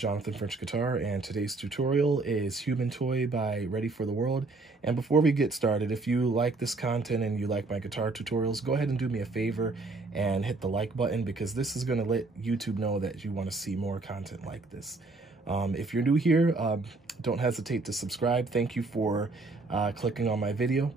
Jonathan French Guitar, and today's tutorial is Human Toy by Ready for the World. And before we get started, if you like this content and you like my guitar tutorials, go ahead and do me a favor and hit the like button because this is going to let YouTube know that you want to see more content like this. Um, if you're new here, um, don't hesitate to subscribe. Thank you for uh, clicking on my video.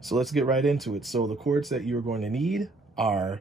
So let's get right into it. So the chords that you're going to need are,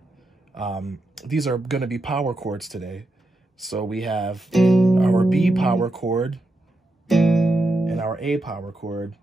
um, these are going to be power chords today. So we have our B mm. power chord and our A power chord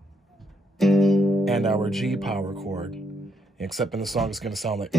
and our G power chord. Except in the song, it's going to sound like.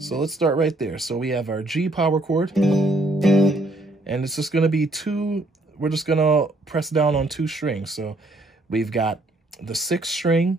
So let's start right there. So we have our G power chord. And it's just going to be two, we're just going to press down on two strings. So we've got the sixth string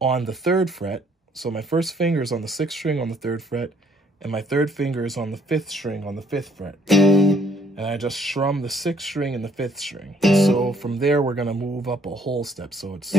on the third fret. So my first finger is on the sixth string on the third fret, and my third finger is on the fifth string on the fifth fret. And I just strum the sixth string and the fifth string. So from there, we're gonna move up a whole step. So it's,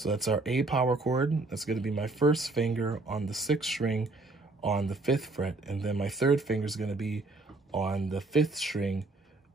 so that's our A power chord. That's gonna be my first finger on the sixth string on the fifth fret. And then my third finger is gonna be on the fifth string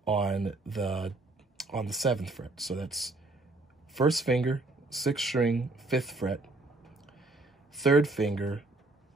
on the, on the seventh fret. So that's first finger, sixth string, fifth fret, third finger,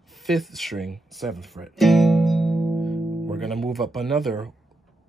fifth string, seventh fret. We're gonna move up another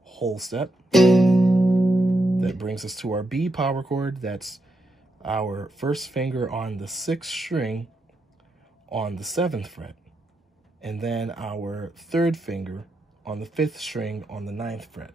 whole step. That brings us to our B power chord. That's our first finger on the sixth string on the seventh fret. And then our third finger on the fifth string on the ninth fret.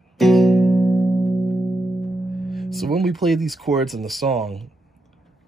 So when we play these chords in the song,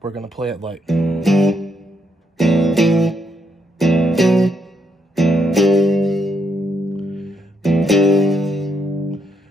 we're going to play it like.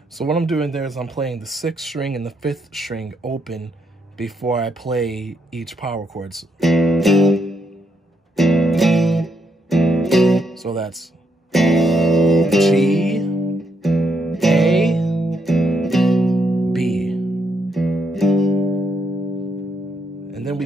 So what I'm doing there is I'm playing the sixth string and the fifth string open before I play each power chords. So that's G,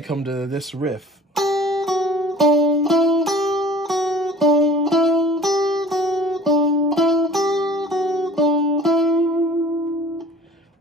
come to this riff.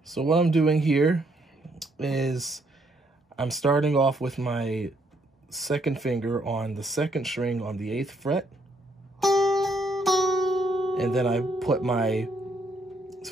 So what I'm doing here is I'm starting off with my second finger on the second string on the eighth fret. And then I put my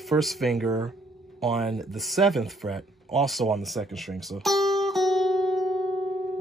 first finger on the seventh fret, also on the second string. So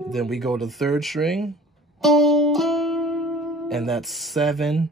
then we go to the third string. And that's seven.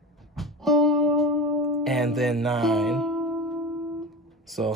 And then nine. So.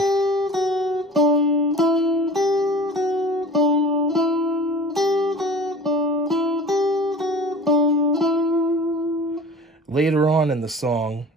Later on in the song,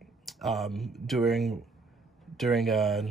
um, during during uh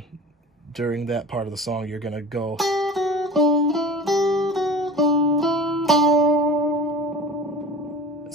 during that part of the song, you're gonna go.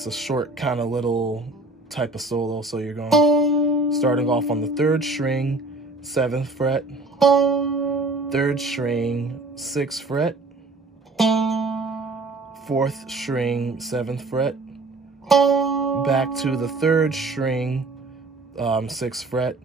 It's a short kind of little type of solo. So you're going starting off on the third string, seventh fret, third string, sixth fret, fourth string, seventh fret, back to the third string, um, sixth fret,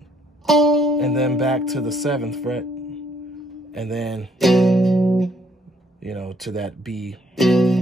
and then back to the seventh fret, and then, you know, to that B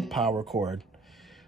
power chord.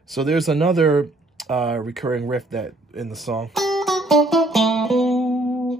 So there's another uh, recurring riff that in the song,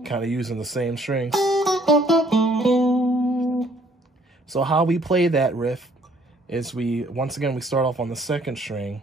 kind of using the same strings. So how we play that riff is we, once again, we start off on the second string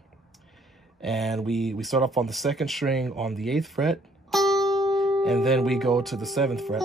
and we, we start off on the second string on the eighth fret and then we go to the seventh fret.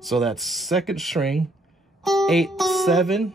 So that's second string, eight, seven,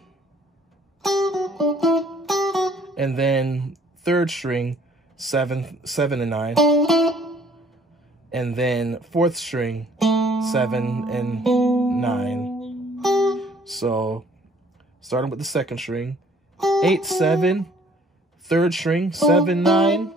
and then third string, seven, seven and nine, and then fourth string, seven and nine. So starting with the second string, eight, seven, third string, seven, nine,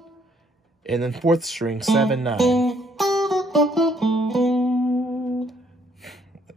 and then fourth string, seven, nine.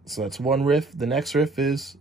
So that's one riff. The next riff is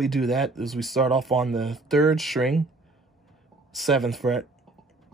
we do that is we start off on the third string, seventh fret.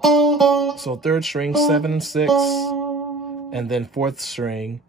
So third string, seven and six, and then fourth string,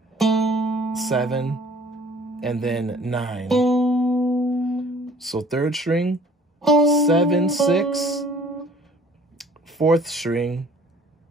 seven, and then nine. So third string, seven, six, fourth string,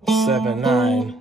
seven, nine.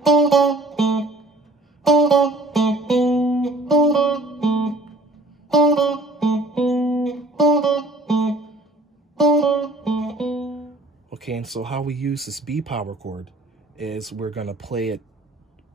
Okay, and so how we use this B power chord is we're gonna play it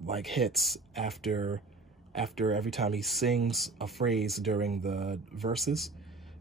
like hits after after every time he sings a phrase during the verses.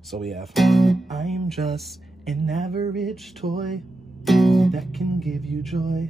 So we have I'm just an average toy that can give you joy.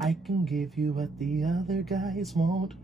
I can give you what the other guys won't,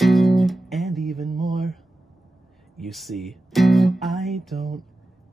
and even more. You see, I don't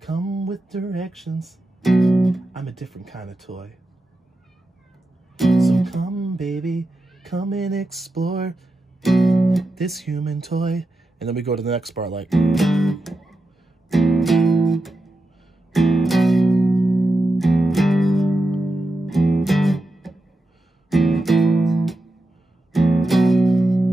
come with directions. I'm a different kind of toy. So come, baby, come and explore this human toy. And then we go to the next part, like. And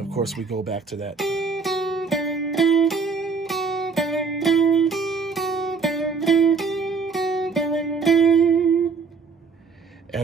of course, we go back to that.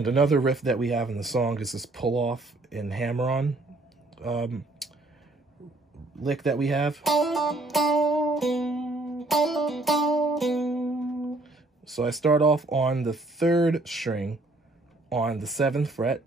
And another riff that we have in the song is this pull off and hammer on um, lick that we have. So I start off on the third string on the seventh fret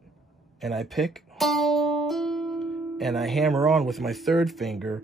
and I pick and I hammer on with my third finger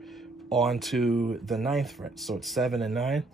onto the ninth fret. So it's seven and nine.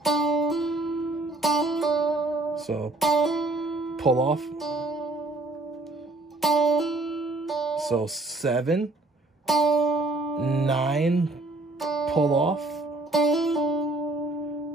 So pull off. So seven, nine, pull off.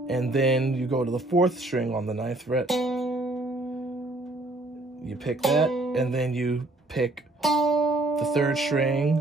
And then you go to the fourth string on the ninth fret. You pick that, and then you pick the third string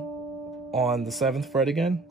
on the seventh fret again.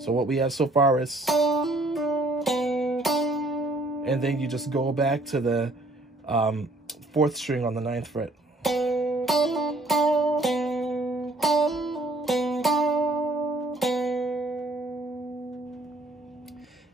So what we have so far is, and then you just go back to the um, fourth string on the ninth fret.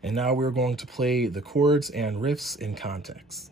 And now we're going to play the chords and riffs in context.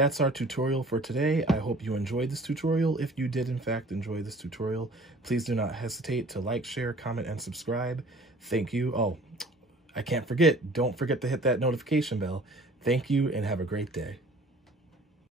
That's our tutorial for today. I hope you enjoyed this tutorial. If you did, in fact, enjoy this tutorial, please do not hesitate to like, share, comment, and subscribe. Thank you. Oh, I can't forget, don't forget to hit that notification bell. Thank you and have a great day.